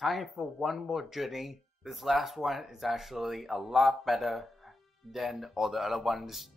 time for one more journey. This last one is actually a lot better than all the other ones.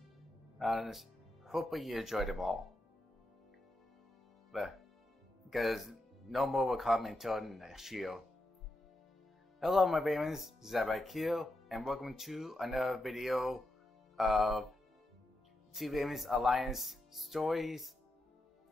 And hopefully you enjoyed them all. But because no more will come until next year. Hello my famous Zabakil and welcome to another video of Two Famous Alliance Stories.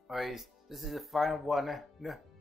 Alright, this is the final one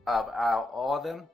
of all of them.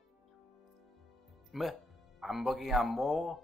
I'm working on more,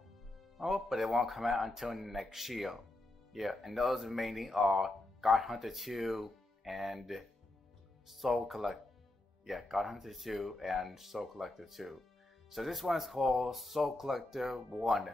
oh, but it won't come out until next year. Yeah, and those remaining are God Hunter 2 and Soul Collect. Yeah, God Hunter 2 and Soul Collector 2. So this one is called Soul Collector 1.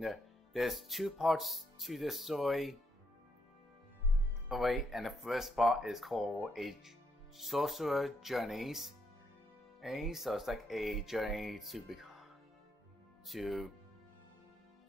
Yeah, there's two parts to this story. Wait, and the first part is called A Sorcerer Journeys. And so it's like a journey to become to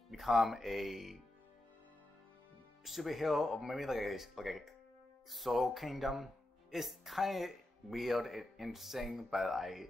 become a superhero or maybe like a like a soul kingdom. It's kind of weird and interesting, but I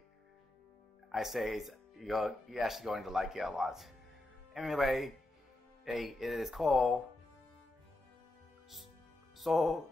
I say it's, you're you're actually going to like it a lot. Anyway, a it is called Soul.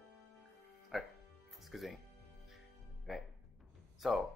Excuse me. Okay, so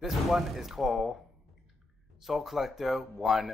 this one is called Soul Collector 1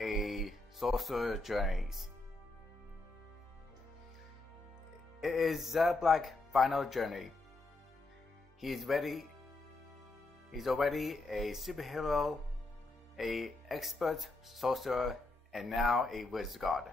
A Sorcerer Journeys. It is Black final journey. He's ready. He's already a superhero, a expert sorcerer, and now a wizard god.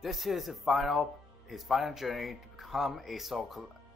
This is his final his final journey to become a soul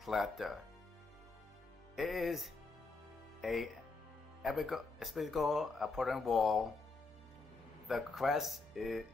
collector. It is a epical important wall. The quest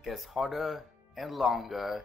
gets harder and longer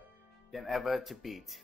than ever to beat.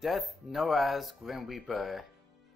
Death, known as Grim Reaper,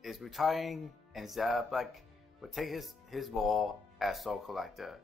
is retiring and Zabak will take his, his role as Soul Collector.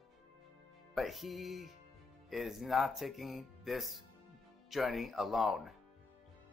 But he is not taking this journey alone.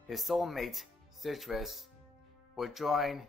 His soulmate, Citrus, will join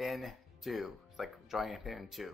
in too, like join in two.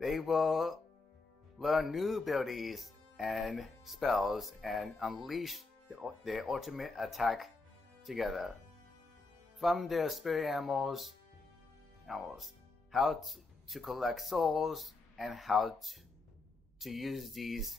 They will learn new abilities and spells and unleash their ultimate attack together. From their spirit animals, animals how to, to collect souls and how to, to use these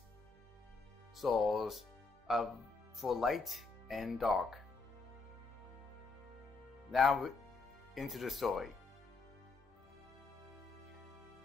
souls of, for light and dark. Now into the story.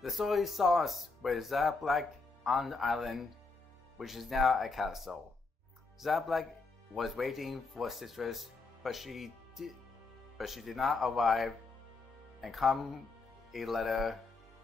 The story starts with Black on the island which is now a castle. ZazBlack was waiting for Citrus, but she did, but she did not arrive, and come a letter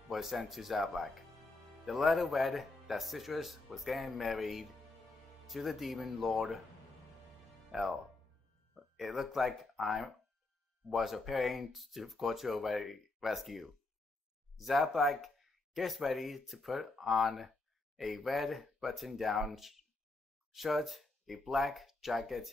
was sent to ZazBlack. The letter read that Citrus was getting married to the demon lord L. It looked like I was preparing to go to a rescue. ZazBlack gets ready to put on a red button down shirt, a black jacket,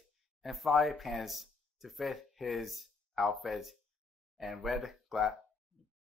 and fire pants to fit his outfit, and red gla-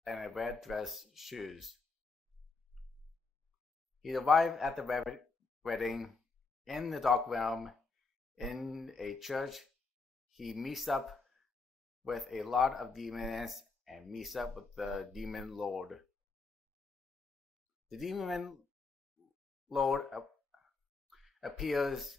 and a red dress shoes. He arrived at the wedding in the dark realm in a church. He meets up with a lot of demons and meets up with the demon lord. The demon Lord appears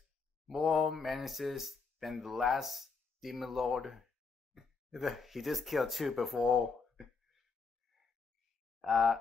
more menaces than the last demon lord. he just killed two before. Uh,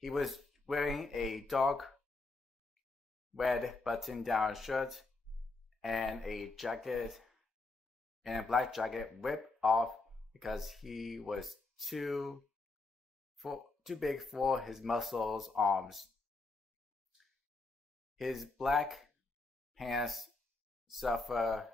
he was wearing a dark red button down shirt and a jacket and a black jacket ripped off because he was too for too big for his muscles arms his black pants suffer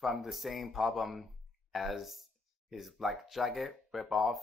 from the same problem as his black jacket rip off.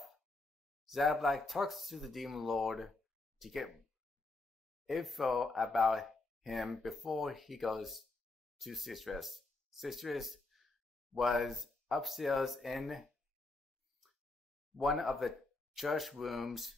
ZazBlack talks to the demon lord to get info about him before he goes to Citrus. Citrus was upstairs in one of the church rooms.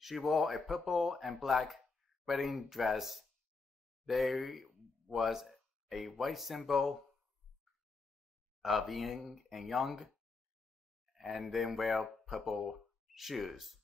She wore a purple and black wedding dress. There was a white symbol of yin and yang, and then wear purple shoes.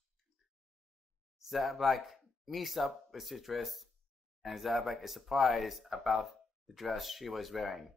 Zabak meets up with Citrus, and Zabak is surprised about the dress she was wearing.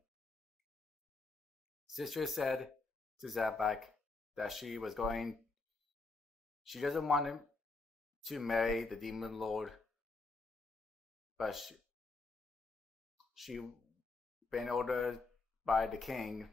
Sister said to Zabak that she was going, she doesn't want him to marry the demon lord, but she, she been ordered by the king,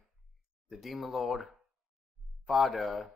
the demon lord father,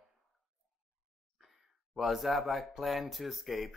while Zabak planned to escape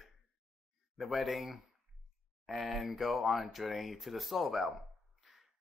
the wedding and go on a journey to the soul realm.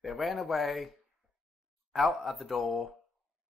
They ran away out of the door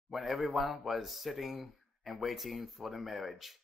when everyone was sitting and waiting for the marriage.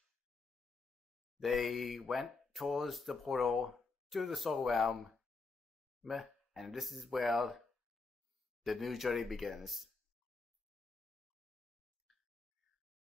They went towards the portal to the soul realm, and this is where the new journey begins.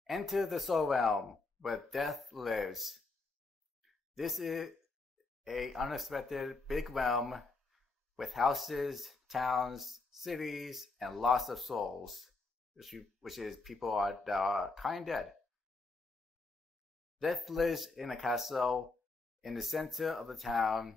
Enter the soul realm where death lives. This is a unexpected big realm with houses, towns, cities, and lots of souls, which, is people are, are kind dead. Death lives in a castle in the center of the town.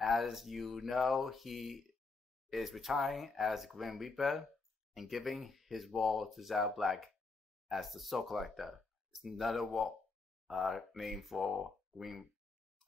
As you know, he is retiring as Grim Reaper and giving his role to ZazBlack as the Soul Collector. It's another wall, uh, name for Green,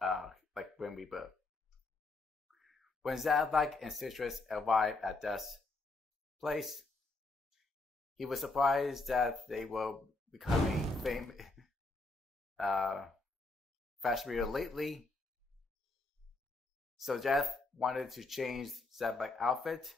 uh, like Grim Reaper. When Black and Citrus arrive at Death's place, he was surprised that they were becoming famous, uh, fashionable lately. So Jeff wanted to change Zabak outfit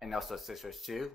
and also Citrus too.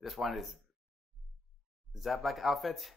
This one is Zabak outfit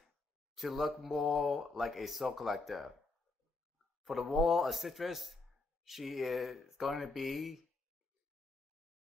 to look more like a soul collector. For the role of Citrus, she is going to be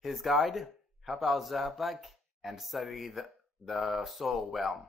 his guide, help out Zabak, and study the, the soul realm.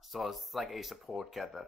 So it's like a support gather.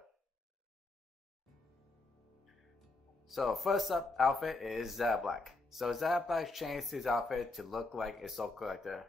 So first up outfit is Zabak. So Zabak changed his outfit to look like a soul collector.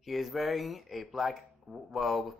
He is wearing a black robe,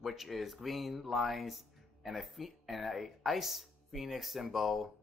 which is green lines and a and a ice phoenix symbol,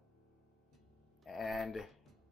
and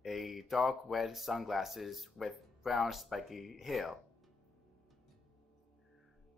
a dark red sunglasses with brown spiky hair.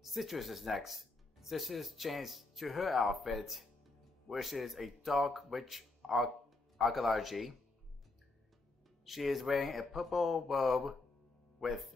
Citrus is next. Citrus changed to her outfit, which is a dark witch archaeology. She is wearing a purple robe with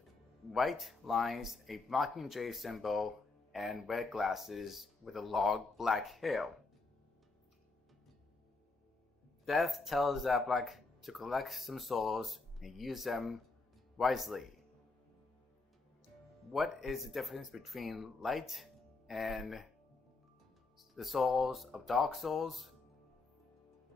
white lines, a mockingjay symbol, and red glasses with a long black hair. Death tells Zabak to collect some souls and use them wisely. What is the difference between light and the souls of Dark Souls?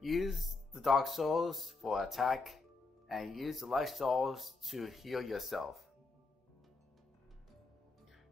Use the Dark Souls for attack and use the Light Souls to heal yourself.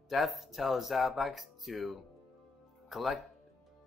Death tells Zabak to collect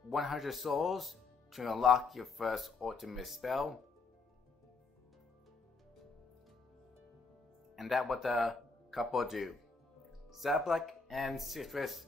100 souls to unlock your first ultimate spell. And that what the couple do. Zabak and Citrus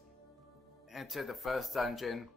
enter the first dungeon,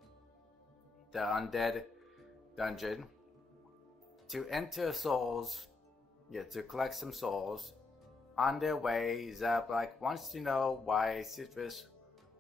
the undead dungeon. To enter souls, yeah, to collect some souls. On their way, Zabak wants to know why Citrus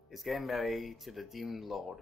is getting married to the Demon Lord.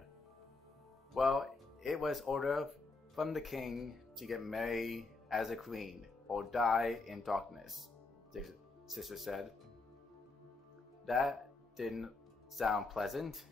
Well, it was ordered from the king to get married as a queen or die in darkness, sister said. That didn't sound pleasant.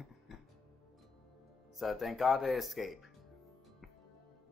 so thank God they escaped.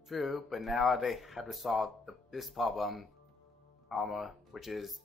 True, but now they have to solve the, this problem, armor, which is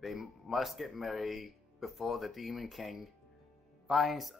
they must get married before the Demon King finds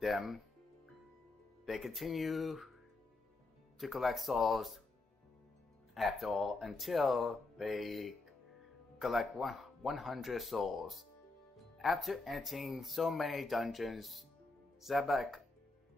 them. They continue to collect souls after all until they collect 100 souls. After entering so many dungeons, Zabak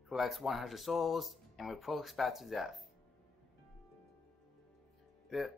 collects 100 souls and reports back to death.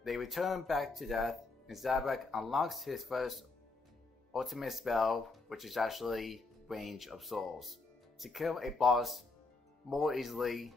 They return back to death, and Zabak unlocks his first ultimate spell, which is actually range of souls, to kill a boss more easily.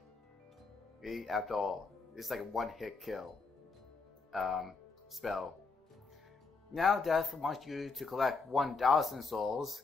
After all, it's like a one-hit kill um, spell. Now Death wants you to collect 1,000 souls.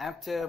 After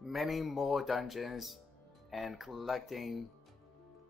many more dungeons and collecting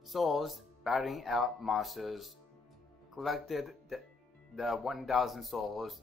souls, battling out monsters, collected the, the 1000 souls,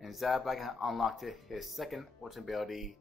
and Zabak unlocked his second ultimate ability,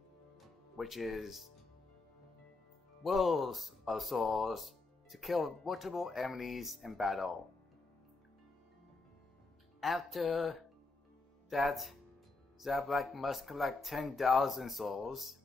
which is Wills of Souls to kill multiple enemies in battle. After that, Zabak must collect 10,000 souls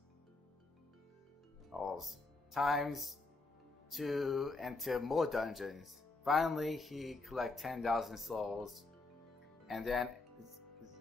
times to enter more dungeons. Finally, he collect 10,000 souls, and then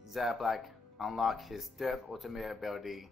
Zabak unlock his third ultimate ability,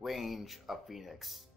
Range of Phoenix.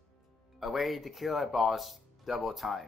A way to kill a boss double time.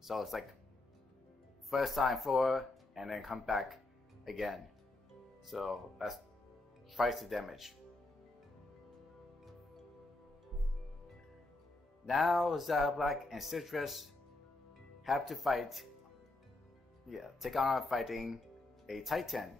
So it's like first time four, and then come back again. So that's twice the damage. Now Zabak and Citrus have to fight, yeah, take on fighting a Titan.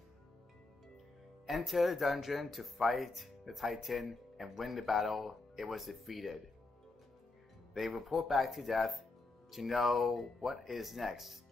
Enter the dungeon to fight the Titan and win the battle. It was defeated. They report back to Death to know what is next.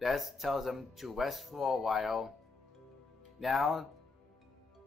Death tells them to rest for a while. Now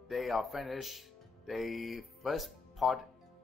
they are finished. The first part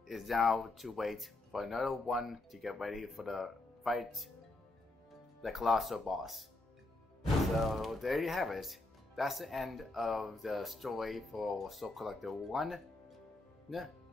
is now to wait for another one to get ready for the fight the colossal boss. So there you have it. That's the end of the story for Soul Collector 1.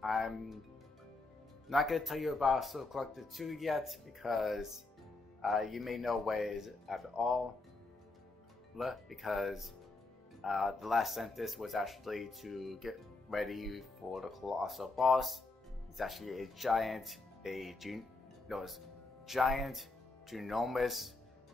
I'm not going to tell you about Soul Collector 2 yet because uh, you may know where it is at all. Because uh, the last sentence was actually to get ready for the colossal boss. It's actually a giant a those giant, ginormous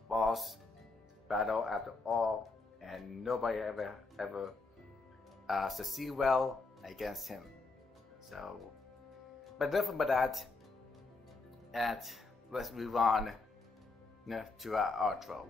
boss battle after all, and nobody ever ever uh, succeed well against him. So, but different but that, and let's move on to our outro.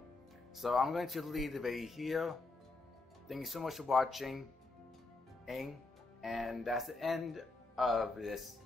So I'm going to leave the video here. Thank you so much for watching, and that's the end of this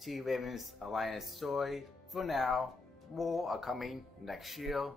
T Ravens Alliance story. For now, more are coming next year.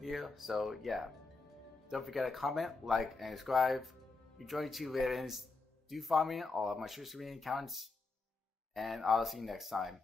Here, so yeah. Don't forget to comment, like, and subscribe. Enjoy T Ravens. Do follow me on all of my social media accounts. And I'll see you next time.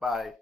Bye.